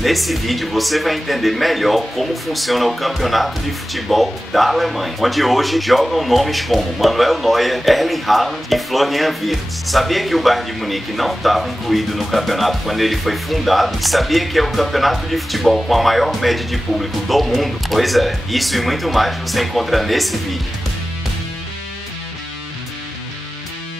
Nesse vídeo você vai entender melhor como funciona o campeonato de futebol da Alemanha, onde hoje jogam nomes como Manuel Neuer, Erling Haaland e Florian Wirtz. Sabia que o Bayern de Munique não estava incluído no campeonato quando ele foi fundado? E sabia que é o campeonato de futebol com a maior média de público do mundo? Pois é, isso e muito mais você encontra nesse vídeo.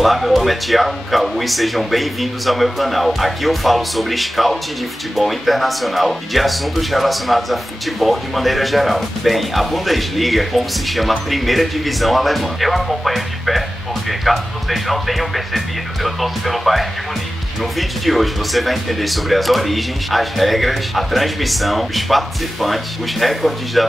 Olá, meu nome é Thiago Caú e sejam bem-vindos ao meu canal. Aqui eu falo sobre scouting de futebol internacional e de assuntos relacionados a futebol de maneira geral. Bem, a Bundesliga é como se chama a primeira divisão alemã. Eu acompanho de perto porque, caso vocês não tenham percebido, eu torço pelo Bayern de Munique. No vídeo de hoje você vai entender sobre as origens, as regras, a transmissão, os participantes, os recordes da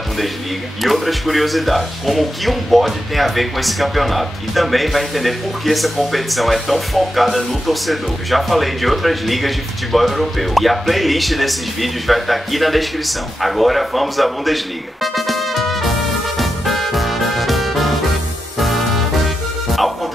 Bundesliga e outras curiosidades, como o que um bode tem a ver com esse campeonato. E também vai entender por que essa competição é tão focada no torcedor. Eu já falei de outras ligas de futebol europeu e a playlist desses vídeos vai estar aqui na descrição. Agora vamos à Bundesliga.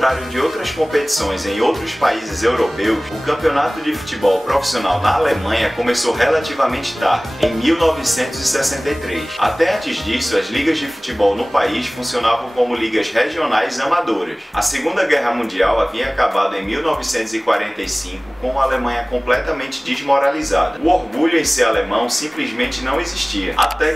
Contrário de outras competições em outros países europeus, o campeonato de futebol profissional na Alemanha começou relativamente tarde, em 1963. Até antes disso, as ligas de futebol no país funcionavam como ligas regionais amadoras. A Segunda Guerra Mundial havia acabado em 1945 com a Alemanha completamente desmoralizada. O orgulho em ser alemão simplesmente não existia, até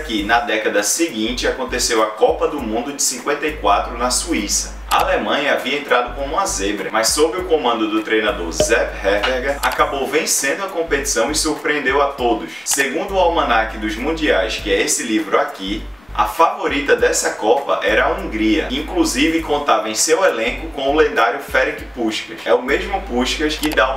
que na década seguinte aconteceu a Copa do Mundo de 54 na Suíça. A Alemanha havia entrado como uma zebra, mas sob o comando do treinador Sepp Herberger, acabou vencendo a competição e surpreendeu a todos. Segundo o Almanac dos Mundiais, que é esse livro aqui, a favorita dessa Copa era a Hungria, inclusive contava em seu elenco com o lendário Ferenc Puskas. É o mesmo Puskas que dá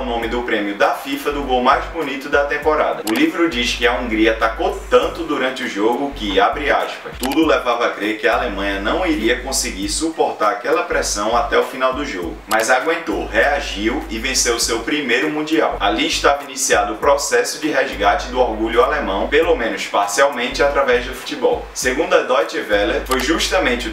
o nome do prêmio da FIFA do gol mais bonito da temporada. O livro diz que a Hungria atacou tanto durante o jogo que, abre aspas, tudo levava a crer que a Alemanha não iria conseguir suportar aquela pressão até o final do jogo. Mas aguentou, reagiu e venceu seu primeiro Mundial. Ali estava iniciado o processo de resgate do orgulho alemão, pelo menos parcialmente através do futebol. Segundo Segundo a Deutsche Welle, foi justamente o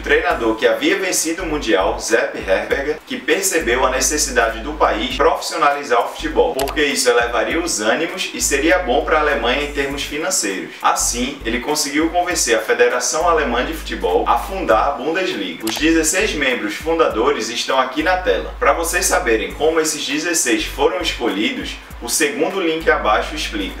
treinador que havia vencido o Mundial, Sepp Herberger, que percebeu a necessidade do país profissionalizar o futebol, porque isso elevaria os ânimos e seria bom para a Alemanha em termos financeiros. Assim, ele conseguiu convencer a Federação Alemã de Futebol a fundar a Bundesliga. Os 16 membros fundadores estão aqui na tela. Para vocês saberem como esses 16 foram escolhidos, o segundo link abaixo explica.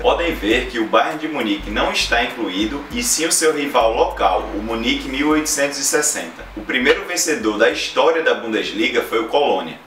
Podem ver que o Bayern de Munique não está incluído e sim o seu rival local, o Munique 1860. O primeiro vencedor da história da Bundesliga foi o Colônia.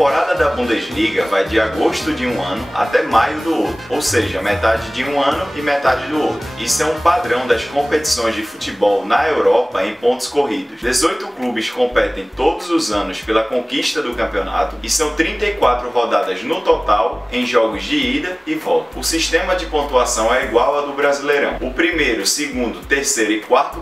Temporada da Bundesliga vai de agosto de um ano até maio do outro, ou seja, metade de um ano e metade do outro. Isso é um padrão das competições de futebol na Europa em pontos corridos. 18 clubes competem todos os anos pela conquista do campeonato e são 34 rodadas no total em jogos de ida e volta. O sistema de pontuação é igual ao do Brasileirão. O primeiro, segundo, terceiro e quarto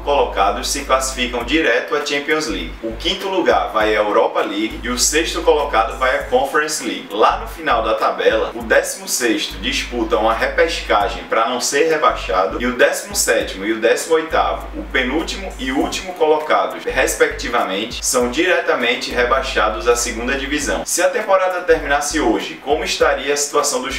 colocados se classificam direto à Champions League. O quinto lugar vai à Europa League e o sexto colocado vai a Conference League. Lá no final da tabela, o 16º disputa uma repescagem para não ser rebaixado e o 17º e o 18º, o penúltimo e último colocados, respectivamente, são diretamente rebaixados à segunda divisão. Se a temporada terminasse hoje, como estaria a situação dos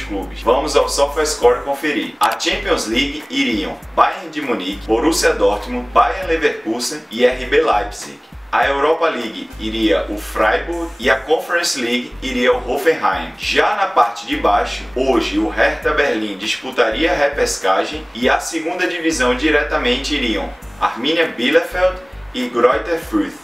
clubes? Vamos ao SofaScore conferir. A Champions League iriam Bayern de Munique, Borussia Dortmund, Bayern Leverkusen e RB Leipzig. A Europa League iria o Freiburg e a Conference League iria o Hoffenheim. Já na parte de baixo, hoje o Hertha Berlim disputaria a repescagem e a segunda divisão diretamente iriam Arminia Bielefeld e Greuther Fürth.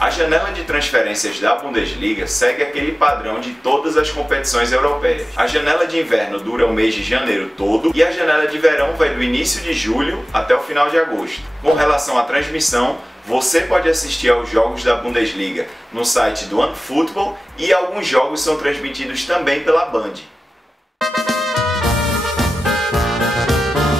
A janela de transferências da Bundesliga segue aquele padrão de todas as competições europeias. A janela de inverno dura o mês de janeiro todo e a janela de verão vai do início de julho até o final de agosto. Com relação à transmissão, você pode assistir aos jogos da Bundesliga no site do OneFootball e alguns jogos são transmitidos também pela Band.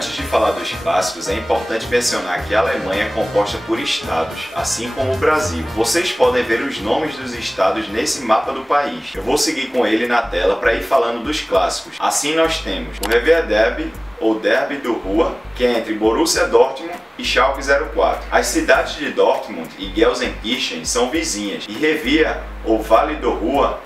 Antes de falar dos clássicos, é importante mencionar que a Alemanha é composta por estados, assim como o Brasil. Vocês podem ver os nomes dos estados nesse mapa do país. Eu vou seguir com ele na tela para ir falando dos clássicos. Assim nós temos o Revier Derby, ou Derby do Rua, que é entre Borussia Dortmund e Schalke 04. As cidades de Dortmund e Gelsenkirchen são vizinhas e Revia, ou Vale do Rua,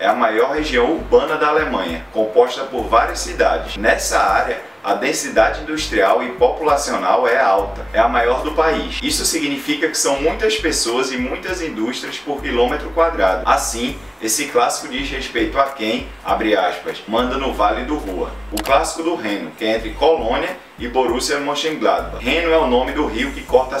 é a maior região urbana da Alemanha, composta por várias cidades. Nessa área, a densidade industrial e populacional é alta, é a maior do país. Isso significa que são muitas pessoas e muitas indústrias por quilômetro quadrado. Assim, esse clássico diz respeito a quem, abre aspas, manda no Vale do Rua. O clássico do Reno, que é entre Colônia e Borussia Mönchengladbach. Reno é o nome do rio que corta a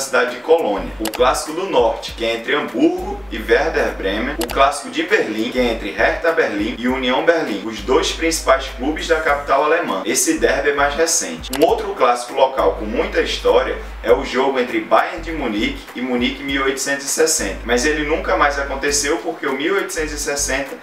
cidade de Colônia. O clássico do Norte, que é entre Hamburgo e Werder Bremen. O clássico de Berlim, que é entre Hertha Berlim e União Berlim, os dois principais clubes da capital alemã. Esse derby é mais recente. Um outro clássico local com muita história é o jogo entre Bayern de Munique e Munique 1860, mas ele nunca mais aconteceu porque o 1860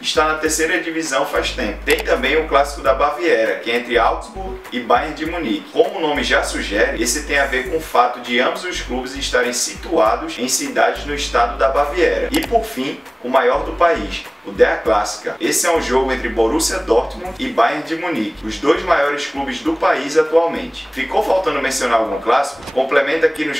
está na terceira divisão faz tempo. Tem também o clássico da Baviera, que é entre Augsburg e Bayern de Munique. Como o nome já sugere, esse tem a ver com o fato de ambos os clubes estarem situados em cidades no estado da Baviera. E por fim, o maior do país, o Der Clássica. Esse é um jogo entre Borussia Dortmund e Bayern de Munique, os dois maiores clubes do país atualmente. Ficou faltando mencionar algum clássico? Complementa aqui nos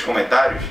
comentários.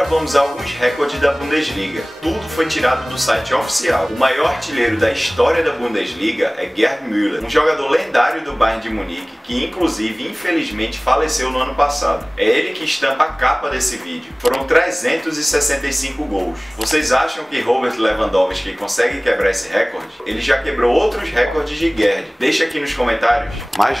Vamos alguns recordes da Bundesliga. Tudo foi tirado do site oficial. O maior artilheiro da história da Bundesliga é Gerd Müller, um jogador lendário do Bayern de Munique, que inclusive infelizmente faleceu no ano passado. É ele que estampa a capa desse vídeo. Foram 365 gols. Vocês acham que Robert Lewandowski consegue quebrar esse recorde? Ele já quebrou outros recordes de Gerd. Deixa aqui nos comentários. Mais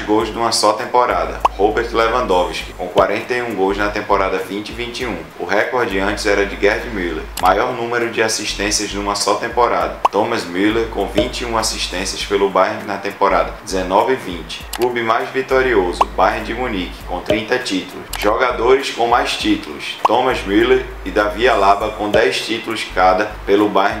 gols numa só temporada. Robert Lewandowski, com 41 gols na temporada 2021. O recorde antes era de Gerd Müller, maior número de assistências numa só temporada. Thomas Müller com 21 assistências pelo Bayern na temporada 19 e 20. Clube mais vitorioso, Bayern de Munique, com 30 títulos. Jogadores com mais títulos, Thomas Müller e Davi Alaba com 10 títulos cada pelo Bayern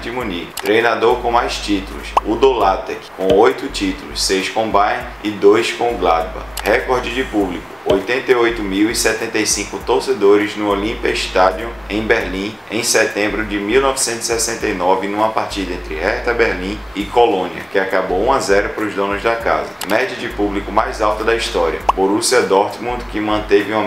de Munique. Treinador com mais títulos, Udo Lattek com 8 títulos, 6 com Bayern e 2 com Gladbach. Recorde de público, 88.075 torcedores no Olympia Stadium em Berlim em setembro de 1969 numa partida entre Hertha Berlim e Colônia, que acabou 1 a 0 para os donos da casa. Média de público mais alta da história. Borussia Dortmund, que manteve uma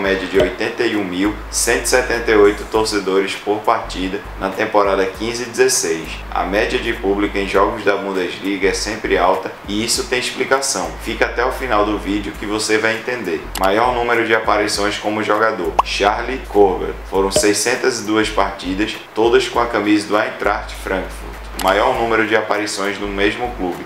média de 81.178 torcedores por partida na temporada 15 e 16. A média de público em jogos da Bundesliga é sempre alta e isso tem explicação. Fica até o final do vídeo que você vai entender. Maior maior número de aparições como jogador, Charlie Corber. Foram 602 partidas, todas com a camisa do Eintracht Frankfurt maior número de aparições no mesmo clube.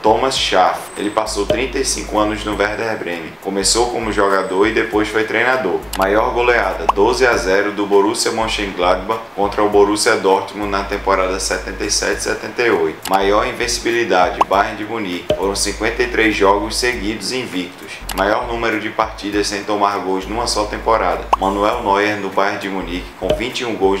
Thomas Schaff, ele passou 35 anos no Werder Bremen. Começou como jogador e depois foi treinador. Maior goleada, 12 a 0 do Borussia Mönchengladbach contra o Borussia Dortmund na temporada 77-78. Maior invencibilidade, Bayern de Munique. Foram 53 jogos seguidos invictos. Maior número de partidas sem tomar gols numa só temporada. Manuel Neuer no Bayern de Munique com 21 gols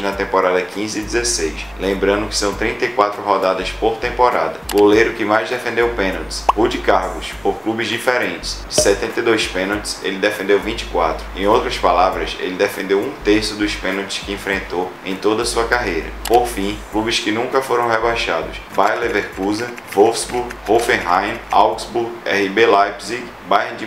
na temporada 15 e 16. Lembrando que são 34 rodadas por temporada. Goleiro que mais defendeu pênaltis. Rude Cargos, por clubes diferentes. De 72 pênaltis, ele defendeu 24. Em outras palavras, ele defendeu um terço dos pênaltis que enfrentou em toda a sua carreira. Por fim, clubes que nunca foram rebaixados. Bayer Leverkusen, Wolfsburg, Hoffenheim, Augsburg, RB Leipzig, Bayern de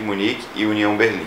Munique e União Berlim.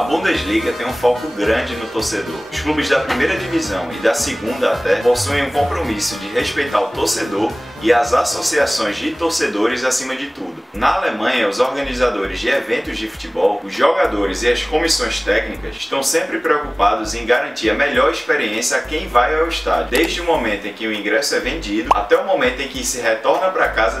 Bundesliga tem um foco grande no torcedor. Os clubes da primeira divisão e da segunda até possuem um compromisso de respeitar o torcedor e as associações de torcedores acima de tudo. Na Alemanha, os organizadores de eventos de futebol, os jogadores e as comissões técnicas estão sempre preocupados em garantir a melhor experiência a quem vai ao estádio, desde o momento em que o ingresso é vendido até o momento em que se retorna para casa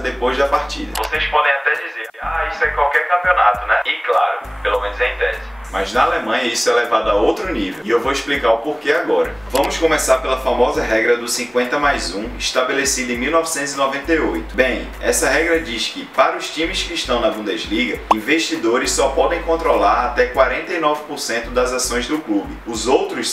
depois da partida. Vocês podem até dizer, ah, isso é qualquer campeonato, né? E claro, pelo menos é em tese. Mas na Alemanha isso é levado a outro nível e eu vou explicar o porquê agora. Vamos começar pela famosa regra do 50 mais 1, estabelecida em 1998. Bem, essa regra diz que para os times que estão na Bundesliga, investidores só podem controlar até 49% das ações do clube. Os outros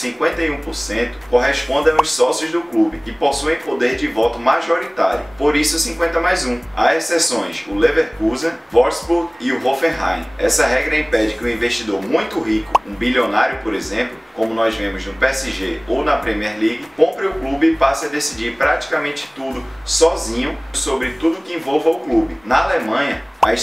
51% correspondem aos sócios do clube, que possuem poder de voto majoritário. Por isso 50 mais 1. Há exceções, o Leverkusen, Wolfsburg e o Hoffenheim. Essa regra impede que o investidor muito rico, um bilionário por exemplo, como nós vemos no PSG ou na Premier League, compre o clube e passe a decidir praticamente tudo sozinho sobre tudo que envolva o clube. Na Alemanha, as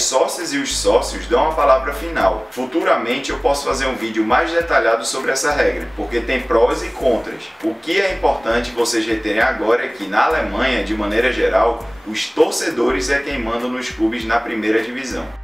sócias e os sócios dão a palavra final. Futuramente eu posso fazer um vídeo mais detalhado sobre essa regra, porque tem prós e contras. O que é importante vocês reterem agora é que na Alemanha, de maneira geral, os torcedores é quem manda nos clubes na primeira divisão.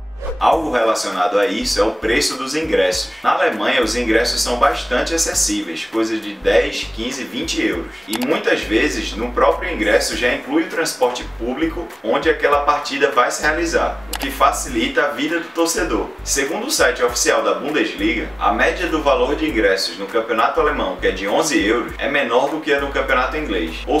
Algo relacionado a isso é o preço dos ingressos. Na Alemanha, os ingressos são bastante acessíveis, coisa de 10, 15, 20 euros. E muitas vezes, no próprio ingresso já inclui o transporte público onde aquela partida vai se realizar, o que facilita a vida do torcedor. Segundo o site oficial da Bundesliga, a média do valor de ingressos no campeonato alemão, que é de 11 euros, é menor do que a no campeonato inglês. Ou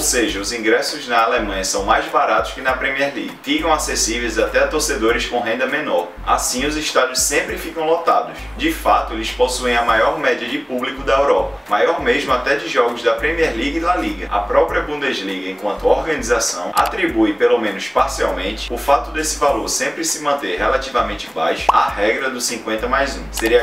seja, os ingressos na Alemanha são mais baratos que na Premier League. Ficam acessíveis até a torcedores com renda menor. Assim, os estádios sempre ficam lotados. De fato, eles possuem a maior média de público da Europa, maior mesmo até de jogos da Premier League e La Liga. A própria Bundesliga, enquanto organização, atribui, pelo menos parcialmente, o fato desse valor sempre se manter relativamente baixo à regra do 50 mais 1. Seria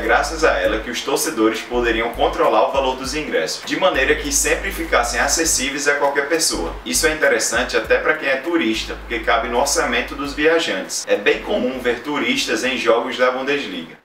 graças a ela que os torcedores poderiam controlar o valor dos ingressos, de maneira que sempre ficassem acessíveis a qualquer pessoa. Isso é interessante até para quem é turista, porque cabe no orçamento dos viajantes. É bem comum ver turistas em jogos da Bundesliga.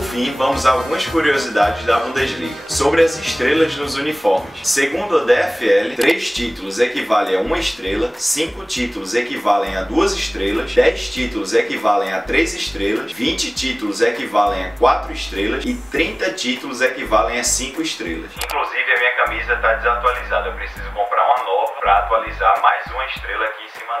Fim, vamos a algumas curiosidades da Bundesliga sobre as estrelas nos uniformes. Segundo a DFL, três títulos equivalem a uma estrela, cinco títulos equivalem a duas estrelas, 10 títulos equivalem a três estrelas, 20 títulos equivalem a quatro estrelas e 30 títulos equivalem a cinco estrelas. Inclusive a minha camisa está desatualizada, eu preciso comprar uma nova para atualizar mais uma estrela aqui em cima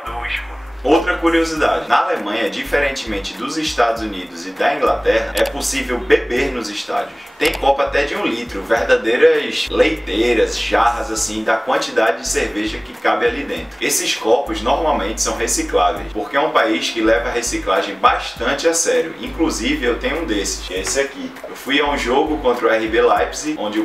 do escudo. Outra curiosidade, na Alemanha, diferentemente dos Estados Unidos e da Inglaterra, é possível beber nos estádios. Tem copa até de um litro, verdadeiras leiteiras, jarras assim, da quantidade de cerveja que cabe ali dentro. Esses copos normalmente são recicláveis, porque é um país que leva a reciclagem bastante a sério. Inclusive eu tenho um desses, que é esse aqui. Eu fui a um jogo contra o RB Leipzig, onde o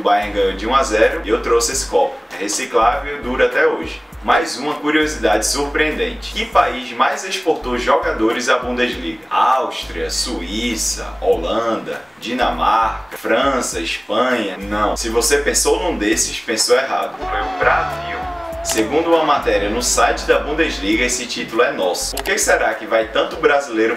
Bayern ganhou de 1 a 0 e eu trouxe esse copo. É reciclável dura até hoje. Mais uma curiosidade surpreendente. Que país mais exportou jogadores à Bundesliga? Áustria, Suíça, Holanda, Dinamarca, França, Espanha? Não. Se você pensou num desses, pensou errado. Foi o Brasil. Segundo uma matéria no site da Bundesliga, esse título é nosso. Por que será que vai tanto brasileiro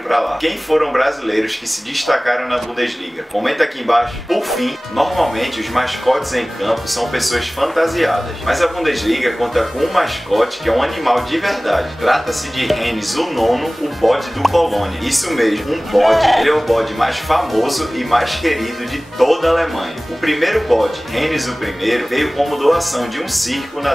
para lá? Quem foram brasileiros que se destacaram na Bundesliga? Comenta aqui embaixo. Por fim, normalmente os mascotes em campo são pessoas fantasiadas, mas a Bundesliga conta com um mascote que é um animal de verdade. Trata-se de Rennes, o nono, o bode do Colônia. Isso mesmo, um bode. Ele é o bode mais famoso e mais querido de toda a Alemanha. O primeiro bode, Rennes o primeiro, veio como doação de um circo na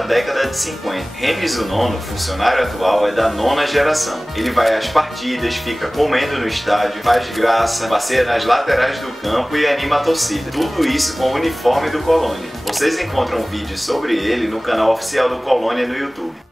década de 50. Renes o nono, funcionário atual, é da nona geração. Ele vai às partidas, fica comendo no estádio, faz graça, passeia nas laterais do campo e anima a torcida. Tudo isso com o uniforme do Colônia. Vocês encontram vídeos sobre ele no canal oficial do Colônia no YouTube.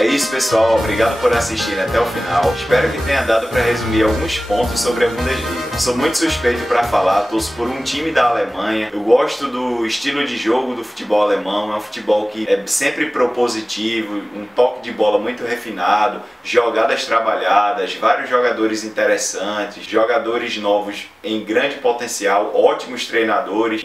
É isso, pessoal. Obrigado por assistir até o final. Espero que tenha dado para resumir alguns pontos sobre a Bundesliga. Sou muito suspeito para falar, torço por um time da Alemanha. Eu gosto do estilo de jogo do futebol alemão. É um futebol que é sempre propositivo, um toque de bola muito refinado, jogadas trabalhadas, vários jogadores interessantes, jogadores novos em grande potencial, ótimos treinadores.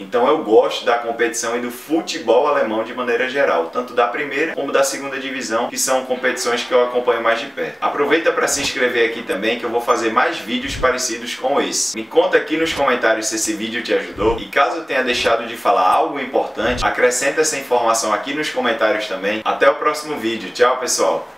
Então eu gosto da competição e do futebol alemão de maneira geral, tanto da primeira como da segunda divisão, que são competições que eu acompanho mais de perto. Aproveita para se inscrever aqui também que eu vou fazer mais vídeos parecidos com esse. Me conta aqui nos comentários se esse vídeo te ajudou e caso tenha deixado de falar algo importante, acrescenta essa informação aqui nos comentários também. Até o próximo vídeo. Tchau, pessoal!